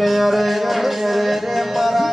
kare kare mara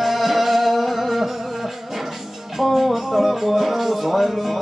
o to ko ro salo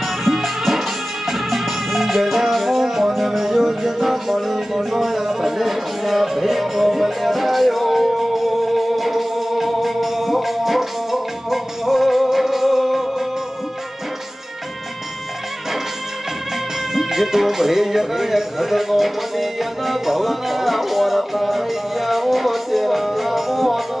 જીતુ ભેયન યક હદનો મુનિયન ભવના મોરતા યાઓ તેરા મોનો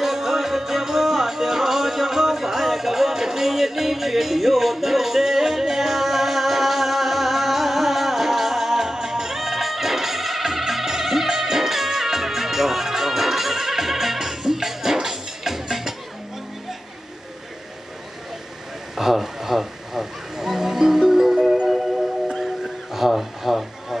好好好。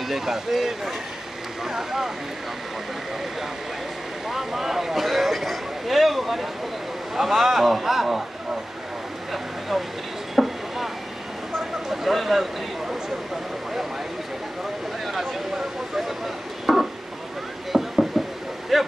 જય જયકાર.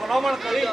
ભલામણ કરી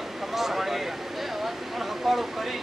કરી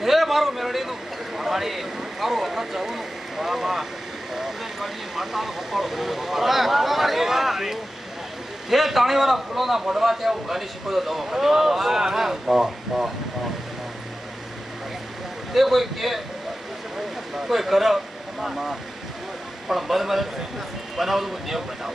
હે મારો મેરડીનું મારો વખત જવાનું હે. તાણીવાળા ફૂલોના ત્યાં ઉઘાડી શીખો તો દવો હા હા તે કોઈ કે કોઈ કર. પણ બધ બધ દેવ બનાવ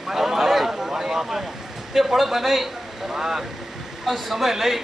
તે પણ બનાવી અને સમય લઈ.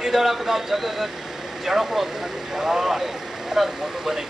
એ દાડા કદાચ જગ કદાચ મોટું બની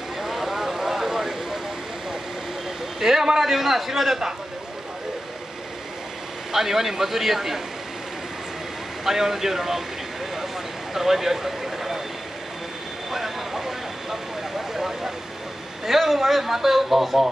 તે અમારા દેવના આશીર્વાદ હતા. આ દેવાની મજૂરી હતી. આ દેવાનું દેવ રણવા ઉતરી કરવા દે હે હું મારે માતા એવું કહું છું.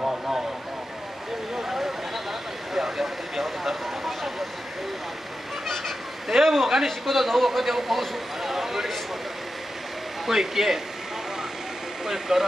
શીખો તો દઉં વખત એવું કહું છું. કોઈ કે કોઈ કર.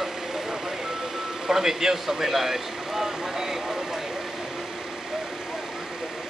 પણ બે દેવ સમય લાવે છે.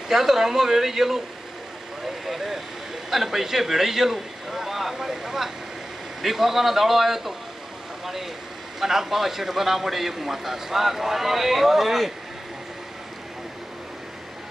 ત્યાં તો રણમાં વેળી ગયેલું. અને પૈસે ભેળાઈ ગયેલું. ભીખવાનો દાડો આવ્યો તો. અને આ પાવા શેઠ બના મળે એક માતા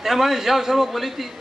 તેમાં જે અવસરમાં બોલી હતી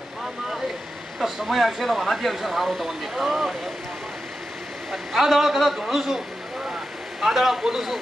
તો સમય આવશે તો આનાથી અવસર સારો તમને દેખાય આ દાડા કદાચ ધોણું છું. આ દાડા બોલું છું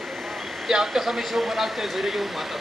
કે આવતા સમય શું બનાવતો જરી જેવું માતા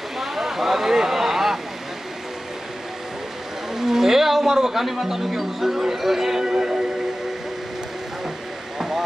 હે આવું મારું વખાની માતાનું કેવું છું?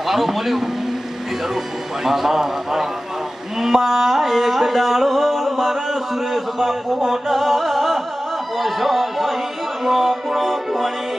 મારું બોલ્યું. માં એક દાડો મારા સુરેશ બાપુ ઓછો મોહી રોકડો ભણી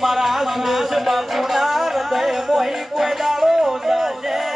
મારા સુરેશ બાપુના હૃદય મોહી કોઈ દાડો જશે.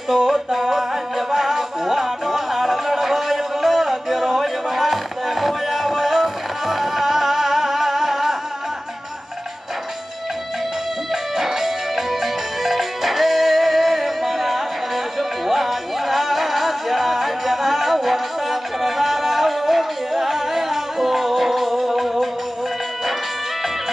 તો તાર જવા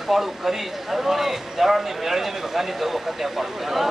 અને મેં હપાળું કરી ધરાળની મેળીને મેં ભગાની જવું વખતે હપાળું કર્યું.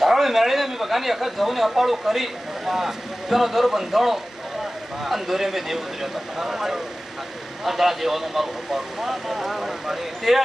ધરાળની મેં ભગાની વખત જવું ને હપાળું કરી તેનો દર બંધાણો અને દોરે મેં દેવ ઉતર્યો હતો અને દેવાનું મારું હપાળું તે જ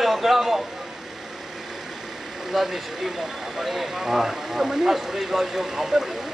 અમદાવાદની સિટીમાં સુરેશભાઈ જેવું નામ પડ્યું.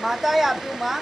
માતાએ આપ્યું માં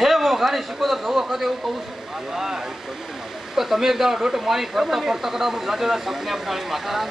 હે મોઘાની શીખો તો વખતે એવું કહું છું. તમે એક દાડો ડોટ મારી ફરતા ફરતા કદાચ ગાજોડા સપને આપનારી માતા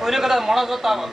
કોઈને કદાચ માણસ હતા.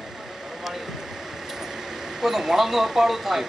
કોઈનું માણસનું અપાળું થાય.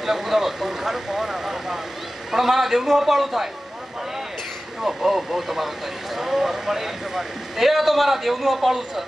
એટલે ઉદાડો પણ મારા દેવનું અપાળું થાય. ભવ ભવ તમારો થાય એ તો મારા દેવનું અપાળું છે.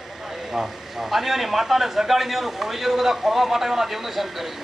અને એની માતાને જગાડીને એનું ખોળી બધા ખોળવા માટે એના દેવનું શરણ કરે છે.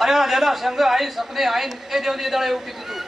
અને એના દાદા સંગ આઈ, સપને આઈ, એ દેવ દે દાડા એવું કીધું હતું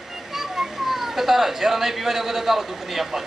કે તારા ઝેર નહીં પીવા દેવું તારો દુઃખ નહીં આપવા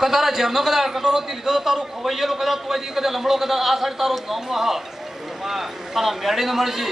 કે તારા ઝેરનો કદાચ કટોરો લીધો તારું ખોવાઈયેલો કદાચ તું કદાચ લમડો કદાચ આ સાઈડ તારો નામનો હા અને મેળી ને મળશે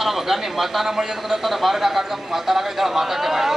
અને ભગવાનની માતા ના મળશે તો કદાચ તારા બાર ના કાઢતા માતા ડાકા દાડા માતા કહેવાય.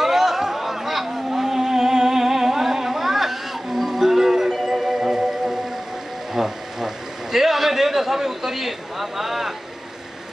તે અમે દેવ દશામાં ઉતરીએ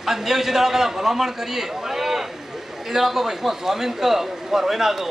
અને દેવ છે દાડા બધા ભલામણ કરીએ એ દાડા કો ભાઈ સ્વામીન ક વરોય ના દો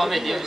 અમે દેવ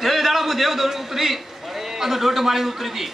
તે દાડા હું દેવ દોડી ઉતરી અને દોટ મારીને ઉતરી હતી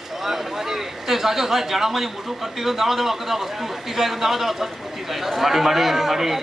તે સાચો સાચ જણામાં જે મોટું કરતી હોય દાડા દાડા કદાચ વસ્તુ વધતી જાય દાડા દાડા સચ વધતી જાય. માડી માડી માડી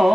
ઓ.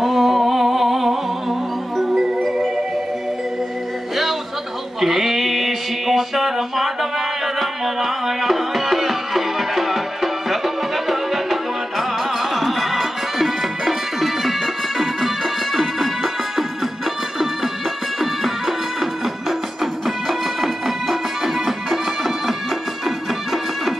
કે શિકોતર માધવે રમવાયા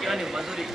ત્યાંની મજૂરી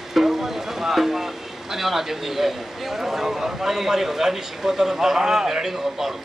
અને જેમની મારી વઘારની હપાળું.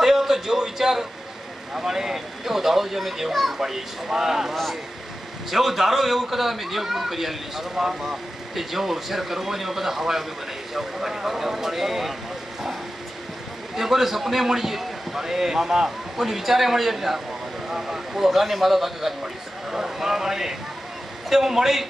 તે હતો જેવો વિચાર એવો ધારો જે અમે દેવ પૂરું પાડીએ છીએ જેવું ધારો એવું કદાચ અમે દેવ પૂરું કરી આવેલી છે. તે જેવો અવસર કરવો ને એવો કદાચ હવા ઊભી બનાવી છે તે સપને મળીએ કોઈને વિચારે મળીએ એટલે આ. ગાની માતા તાકે કાજ મળી. તે હું મળી.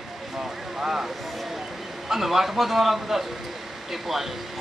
અને વાટમાં દ્વારા બધા ટેકો આલ્યો છે.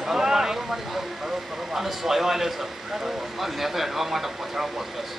અને સોયો આલ્યો છે. અને તો હેડવા માટે પહોંચાડવા પહોંચે છે.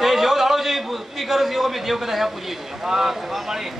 તે જેવો દાડો છે ભક્તિ કરે છે એવો અમે દેવ કદાચ હે પૂરીએ છીએ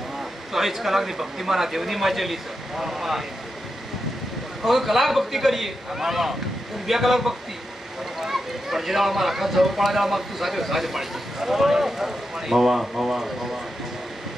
ચોવીસ કલાકની ભક્તિ મારા દેવની માચેલી છે. હવે કલાક ભક્તિ કરીએ. બે કલાક ભક્તિ. પણ પડી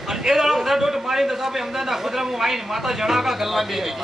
અને એ દાડા બધા મારી દશા ભાઈ અમદાવાદના ખોદરામાં આવીને માતા જણાકા ગલ્લા બે ગઈ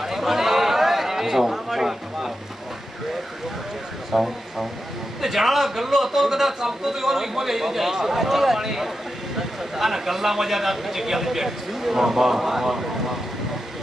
જણાળા ગલ્લો હતો કદાચ ચાલતો તો એવાનો જાય ગલ્લામાં જ્યાં આટલી જગ્યા બેઠી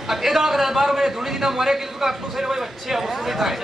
કદાચ બાર મહિને ધૂળીજીના મોરે કીધું કે આટલું શરીર ભાઈ વચ્ચે આવું શું નહીં થાય.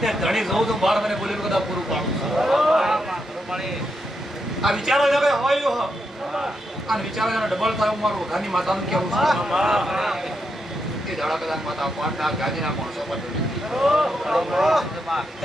તે ધણી જોઉં તો બાર મને બોલેલું કદા પૂરું પાડું આ વિચારો જયારે હોય હ. આ વિચારો જયારે ડબલ થાય મારું વઘારની માતાનું કેવું છે. એ દાડા કદાચ માતા પાટના ગાદીના માણસો પર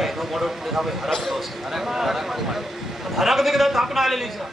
એનો મોઢો દેખાવ ભાઈ હરકતો છે હરકની કદાચ સ્થાપના આલેલી છે.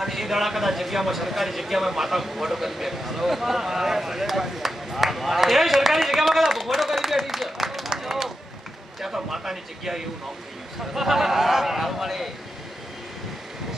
અને એ દાડા કદાચ જગ્યામાં સરકારી જગ્યામાં માતા ભગવટો કરી બેઠી છે. એ સરકારી જગ્યામાં કદાચ ભગવટો કરી બેઠી છે. ત્યાં તો માતાની જગ્યા એવું નામ થઈ ગયું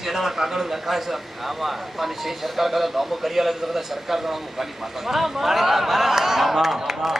છે. કાગળ લખાય સરકાર કદાચ નામો કરી આલે તો કદાચ સરકાર નામ ઉગાની માતા મામા મામા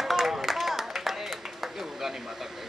એ ઉગાની માતા કહે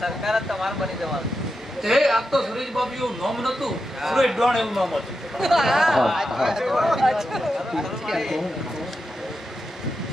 સરકાર જ તમારે બની જવાનું. તે આજ તો સુરેશ બાબુ એવું નામ નતું સુરેશ ડોણ એવું નામ હતું.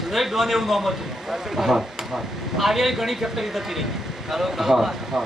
સુરેશ ડોણ એવું નામ હતું. આવી ઘણી ફેક્ટરી થતી રહી. હા હા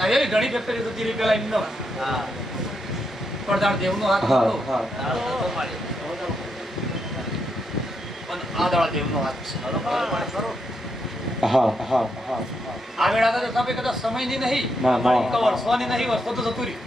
આવી ઘણી ફેક્ટરી થતી રહી પેલા એમનો. પડદાળ દેવનો હાથ હા હતો. હા આ દાળ દેવનો હાથ છે. હા હા હા. આ વેળા તો તમે કદાચ સમયની નહીં ના ના. તો વર્ષોની નહીં વર્ષો તો જતું રહ્યું.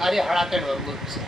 આજે હાડા ત્રણ વર્ષ છે.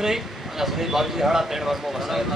રહી અને બાબુજી વર્ષમાં વસાવી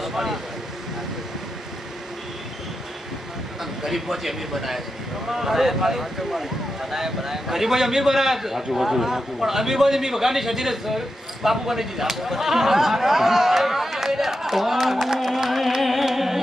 અને અમીર બનાયા છે. ગરીબો અમીર બનાયા છે. આજુ બાજુ આજુ પણ અમીરમાંથી મી બાપુ બની દીધા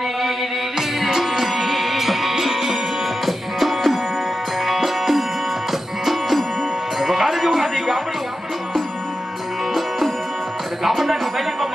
मिली पीरो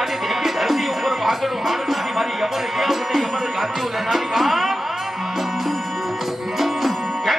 આજે દેવી ધરતી ઉપર વાગડું હાડું નથી મારી યમર ક્યાં મને યમર ગાંધી લેનારી કામ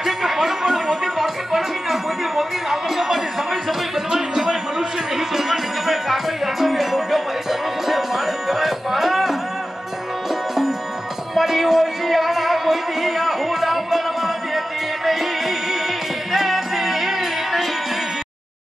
કે પણ પણ મોતી પાકે પડવી ના કોઈ મોતી આવવા માટે સમય સમય બનવાની કહેવાય મનુષ્ય નહીં બનવાની કહેવાય કાગળ રાખવાની મોઢો પૈસા સુધી માણસ કહેવાય મારા મારી ઓશિયાના કોઈ દી